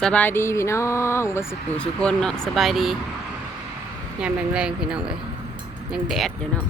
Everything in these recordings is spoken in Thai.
สบายดีพี่น้องบสุขุสุคนเนาะสบายดียามแรงๆพี่น้องเลยยังแดดอยู่เนาะ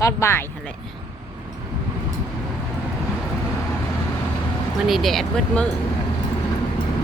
ตอนบ่ายหั่นแหละวันนี้แดดเบิดมือ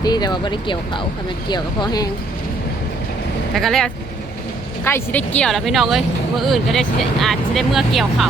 ดีแต่ว่าไม่ได้เกี่ยวเขาค่ะมันเกี่ยวกับพ่อแห้งแต่ก็แล้วใกล้สิได้เกี่ยวแล้วพี่น้องเอ้ยเมื่ออื่นก็ได้อาจจะได้เมื่อเกี่ยวเขา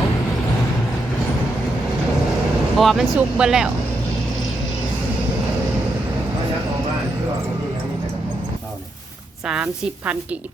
เพราะว่ามันสุกเบิดแล้ว สามสิบพันกีบ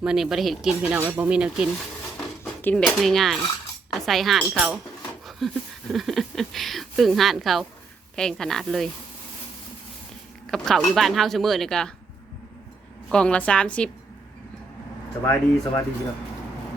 เมื่อนี้บริเหตุกินพี่น้องเลยบ่มีแนวกิน กินแบบง่ายๆอาศัยห่านเขาพึ่งห่านเขาแพงขนาดเลย กับเขาวอยู่บ้านเฮาเสมอเลยก็กล่องละสามสิบสบายดีสบายดีครับ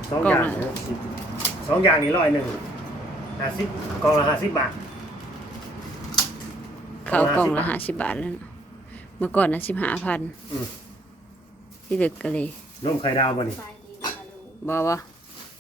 สองอย่างกล่องละสิบสองอย่างนี้ร้อยหนึ่งห้าสิบกล่องละห้าสิบบาทเขาวกล่องละห้าสิบบาทแล้วเนาะเมื่อก่อนนะสิบห้าพัน อืมที่ดึกกันเลยนมไข่ดาวบ่นี่บอกว่า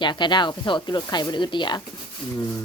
อยากไข่ดาวก็ไปทอดกิโลไข่บริอึดอยากอืม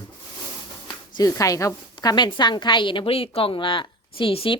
ซื้อไข่เขาคาแม่นสั่งไข่นะบริกล่องละสี่สิบ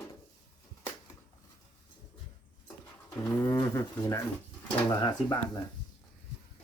อืมนี่นะนี่กล่องละห้าสิบบาทนะ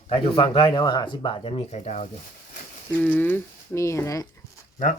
แต่อยู่ฝั่งไทยนะว่าห้าสิบบาทยังมีไข่ดาวอยู่อืมมีอะไรเนาะ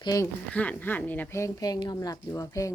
เพลงห่านห่านนี่นะเพลงเพลงยอมรับอยู่ว่าเพลง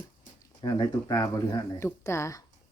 งานในตุกตาบริหารไหนตุกตา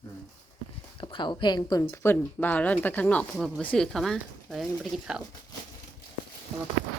อืม กับเขาเพลงเปิ่นเปิ่นบ่าวแล้วไปข้างนอกผมไปซื้อเขามาเรายังไม่ได้กินเขา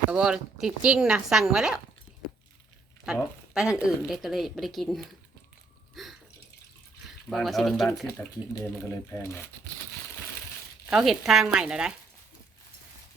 เขาบอกที่จริงนะสั่งไว้แล้วผัดเพราะไปทางอื่นเด็กก็เลยไม่ได้กินบ้านบอกว่าสิเขาได้กินบ้านที่ตะกี้เดนมันก็เลยแพงไงเขาเห็ดทางใหม่แล้วได้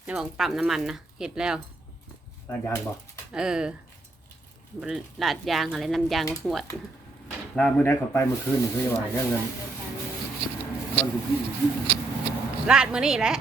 ในหมองปั๊มน้ำมันนะเห็ดแล้วร้านยางบ่เออลาดยางอะไรน้ำยางหวดร้านเมื่อได้เขาไปเมื่อคืนนี่เขาจะว่าเรื่องเงินต้นทุกที่ ลาดมือนี่แหละ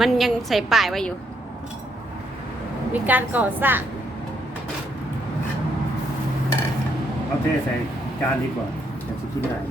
มันยังใส่ป้ายไว้อยู่ มีการก่อสร้างเขาเทใส่จานดีกว่าแต่สิกินง่าย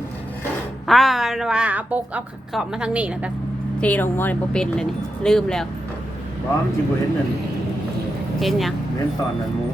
อ่าว่าเอาปกเอาขอบมาทางนี้แล้วก็เทลงมอในโปเป็นเลยนี่ลืมแล้วบอมจิบุเห็นนั่นเห็นยังเห็นตอนนั้นหมู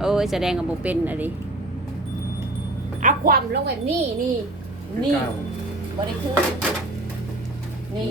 โอ้ยแสดงกับโปเป็นอะไรเอาความลงแบบนี้นี่ นี่เก้าบริคือนี่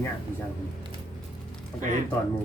เนี่ยพี่ช่างมันก็เห็นตอนหมู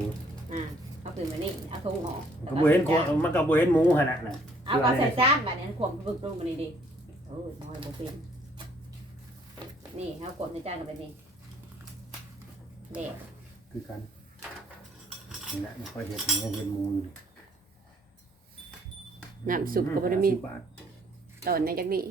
อ่าเอาขึ้นมานี่เอาทงออกมันก็บ่เห็นคนมันก็บ่เห็นหมูขนาดน่ะเอาก็ใส่จานแบบนี้ขวมบึกลงมานี่ดิโอ้ยน้อยโปเป็นนี่เอาขวมในจานกับแบบนี้เด็กคือกันนี่นะไม่ค่อยเห็นยังเห็นหมูอยู่น้ำซุปก็บ่ได้มีห้าสิบบาทตอนในจักนี้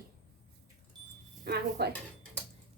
มาคุณข่อย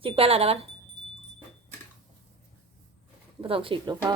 สิบไปและเด้อบัดไม่ต้องสิบหรอกพ่อ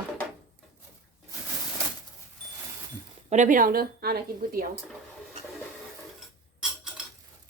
มาเด้อพี่น้องเด้อเอาหน่อยกินก๋วยเตี๋ยว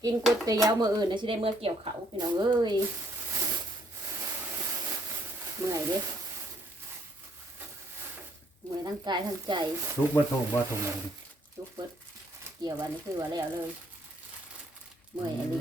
กินก๋วยเตี๋ยวมื้ออื่นนะสิได้เมื่อเกี่ยวเขาวพี่น้องเอ้ยเมื่อยเด้เมื่อยทั้งกายทั้งใจทุกบ่ทงบ่ทงเลยลุกเปิดเกี่ยววันนี้คือว่าแล้วเลย เมื่อยอันนี้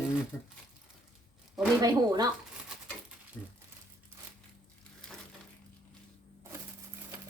ผมมีใบหูเนาะ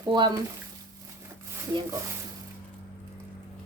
ความเสียงก็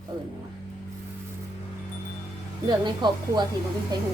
เออนะเรื่องในครอบครัวที่ผมมีใบหู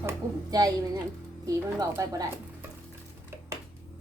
ก็กุ้มใจเหมือนกันที่มันบอกไปบ่ได้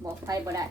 บอกใครบ่ได้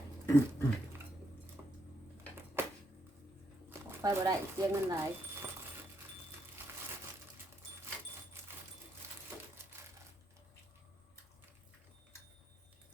ไปบ่ได้เสียเงินหลาย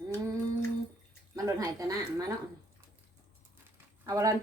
อืมมันโดนหายแต่หน้ามาเนาะเอาบอลน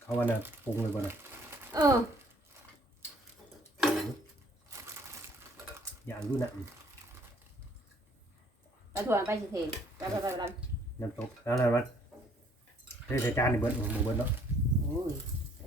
เขาว่าน่ะปรุงเลยบ่น่ะเอออย่างดูน่ะไปถั่วไปสิเทงไปไปไปบอลนน้ำตกแล้วอะไรวะเทใส่จานนี่เบิดหมูเบิดเนาะโอ้ย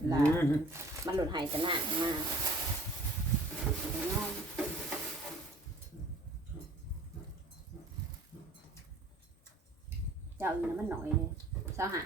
หลามันโดนหายแต่หน้ามา เจ้าอยู่นะมันหน่อยเลยเสาหา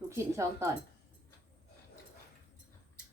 ลูกชิ้นช่องตอน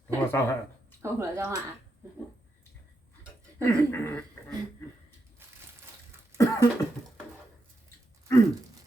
โอ้เศร้าฮะเขาเหลือเจ้าหา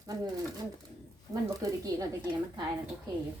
มันมันมันบ่คือตะกี้กันตะกี้นะมันคลายนะโอเคอยู่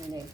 นี่เลย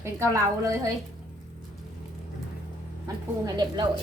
เป็นเกาเหลาเลยเฮ้ย มันปรุงให้เรียบร้อย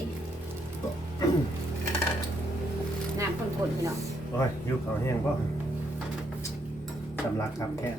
น้ำข้นๆพี่น้องโอ้ยยุคเขาแห้งก็สำลักครับแค่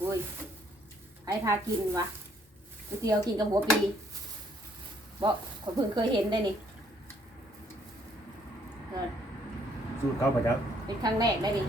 อุ้ยใครพากินวะก๋วยเตี๋ยวกินกับหัวปีบอกขอยเพิ่งเคยเห็นได้นี่เออ สูตรเขาประจักเป็นครั้งแรกได้นี่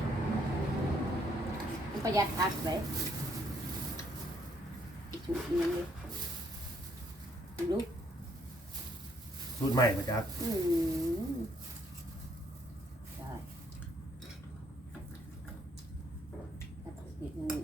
มันประหยัดพักเลยชุดนี้เลยลูกสูตรใหม่ประจักอืมใช่แล้วก็ปิดมือ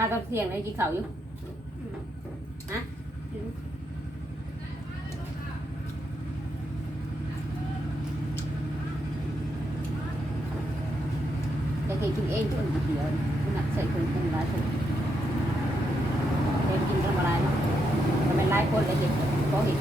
มาตอนเที่ยงเลยกินข้าวอยู่ฮะแต่เคยกินเองทุกคนเดียวมันหนักใส่คนปรุงร้ายคนเองกินทำอะไรเนาะทำไมร้ายคนเลยเห็นก็เห็น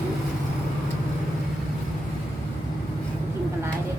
กินกันร้ายเด้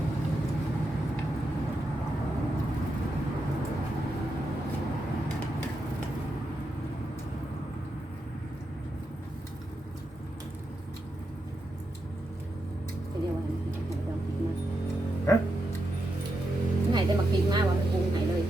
จะเรียก ว่าอะไรนะให้เราคิดมาฮะไหนได้มาคิดมาว่ามันปรุงไหนเลย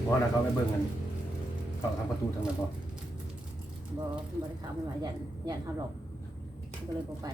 เพราะนะเขาไปเบิ่งกันเขาทางประตูทางนั้นพอบอบริขารมันว่ายันยันเขาหลอกมันก็เลยบอกไป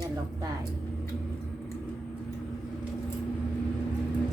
ยันหลอกตาย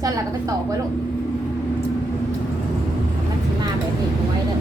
สั่นแล้วก็ไปตอกไว้ลูกมันสิมาแบบนี้เอาไว้เลย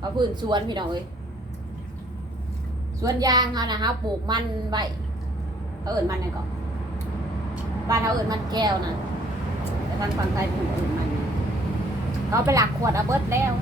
เอาพื้นสวนพี่น้องเอ้ย สวนยางเขานะฮะปลูกมันไว้เขาเอิญมันไหนก่อนบ้านเขาเอิญมันแก้วนะแต่ทางฝั่งไทยปลูกเอิญมันเขาไปหลักขวดเอาเบิร์ดแล้ว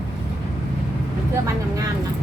มันเพื่อมันงามๆนะ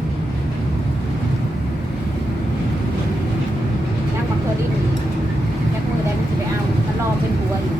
ย่างมาเคอดินแค่มือได้มันจะไปเอามันรอเป็นหัวอยู่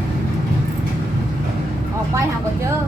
ออกไปหาก็เจอ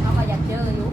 เขาก็อยากเจออยู่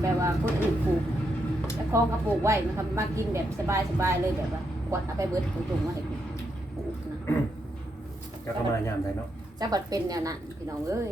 แบบว่าคนอื่นปลูก แล้วคองก็ปลูกไว้นะครับมากินแบบสบายๆเลยแบบว่าขวดเอาไปเบิดตุ่มๆมาให้ปลูกนะจะเข้ามายามไทยเนาะจะบัดเป็นแนวนั้นพี่น้องเอ้ย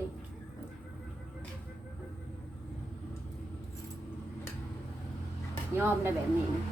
ยอมได้แบบนี้นะ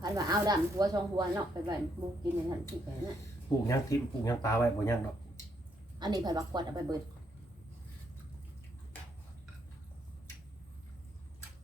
คันว่าเอาดำหัวช่องหัวเนาะไปแบบบุกินในทันทีแบบนั้นปลูกหยังทิ่มปลูกหยังปลาไว้บ่หยังดอก อันนี้เพิ่นว่าควรเอาไปเบิด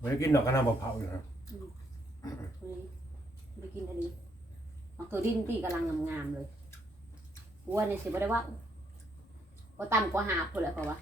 บ่ได้กินดอกกระนาบ่เผาอยู่นะนี่ไปกินอันนี้มันคือดินตีกำลังงามๆเลยวัวนี่สิบ่ได้ว่าว่าต่ำกว่าหาพุ่นแหละเพราะว่า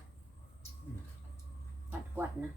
ปัดกวาดนะ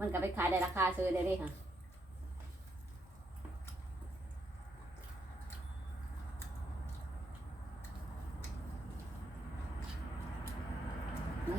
มันก็ไปขายได้ราคาซื้อได้เลยค่ะ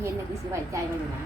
เห็นในที่สิไว้ใจมันอยู่นะ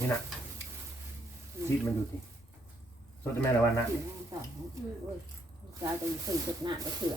นี่น่ะซีดมันอยู่สิสด แม่ละวันนะห้องโอ้ยจะเอาจะสื่อจุดหน้าก็เถื่อ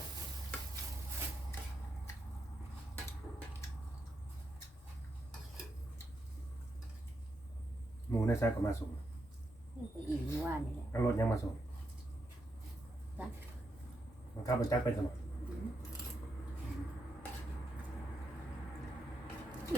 หมูในไซก็มาส่งไปอีกว่านี่แหละเอารถยังมาส่งจ้ะมันขับรถจักไปสมัคร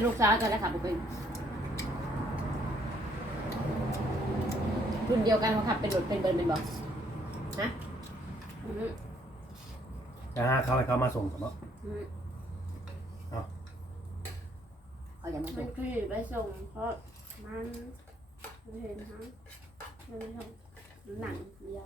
ลูกสาวจะได้ขับไปเป็น รุ่นเดียวกันเขาขับเป็นรถเป็นเบิร์นเป็นบอกอืมจะหาเขาให้เขามาส่งสมมติอืมเขาจะมามัส่นงคือไปส่งเพราะมันมันเห็นฮะมันไม่ส่งหนังเดียว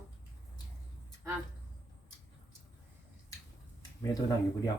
เมียตัวนั่งอยู่คนเดียว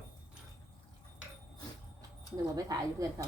หนึ่งมาไปถ่ายอยู่เพื่อนเขา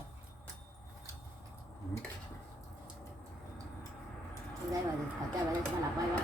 ไม่ ได้ว่าเขาจะมามาหลับไว้ว่า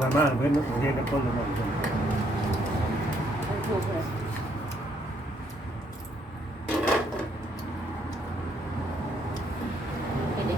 วันมากเพื่อนเรียนกันต้นเลยหน่อย ต้องถูกเลยเห็นดิ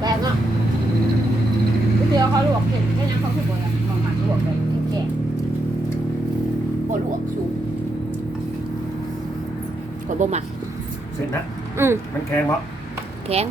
แปลงอะก๋วยเตี๋ยวเขาลวกเห็นแค่นั้นเขาคือบ่อยลองหมักลวกเลยแข็งๆบ่ลวกสูง ก็บ่หมักเสร็จนะอืมมันแข็งเพราะแข็ง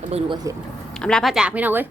กระเบือนกว่าเสียอำลาพระจากพี่น้องเว้ย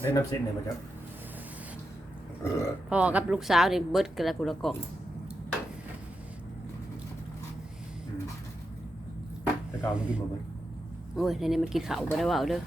ได้น้ำเส้นเนี่ยมันจะพ่อกับลูกสาวนี่เบิดกันละกุละกล่องแต่เก่ามันกินหมดเลยโอ้ยในนี้มันกินข้าวบ่ได้ว่าเอาเด้อ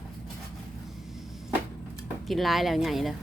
กินหลายแล้วใหญ่แล้ว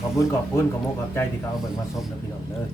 ขอบคุณขอบคุณขอบมกขอบใจที่เขาเอาเบิ่งมาส้มนะพี่น้องเด้อ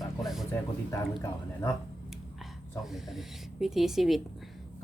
ฝากกดไลค์กดแชร์กดติดตามมือเก่าอันไหนเนาะสองเลยกันดิวิถีชีวิต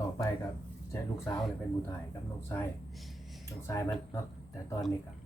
ต่อไปกับแจ้ลูกสาวเนี่ยเป็นบูทายกับน้องชายน้องชายมันเนาะแต่ตอนนี้กับ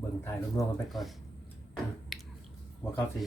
เบิ่งถ่ายรวมๆกันไปก่อนอืมว่าเขาสิ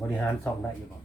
บริหารส่องได้อยู่บ่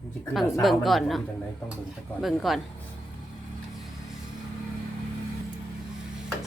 มันสิขึ้นกับสาวมัจังไดต้องเบิ่งไปก่อนเบิ่งก่อน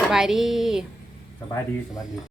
สบายดี สบายดีสบายดี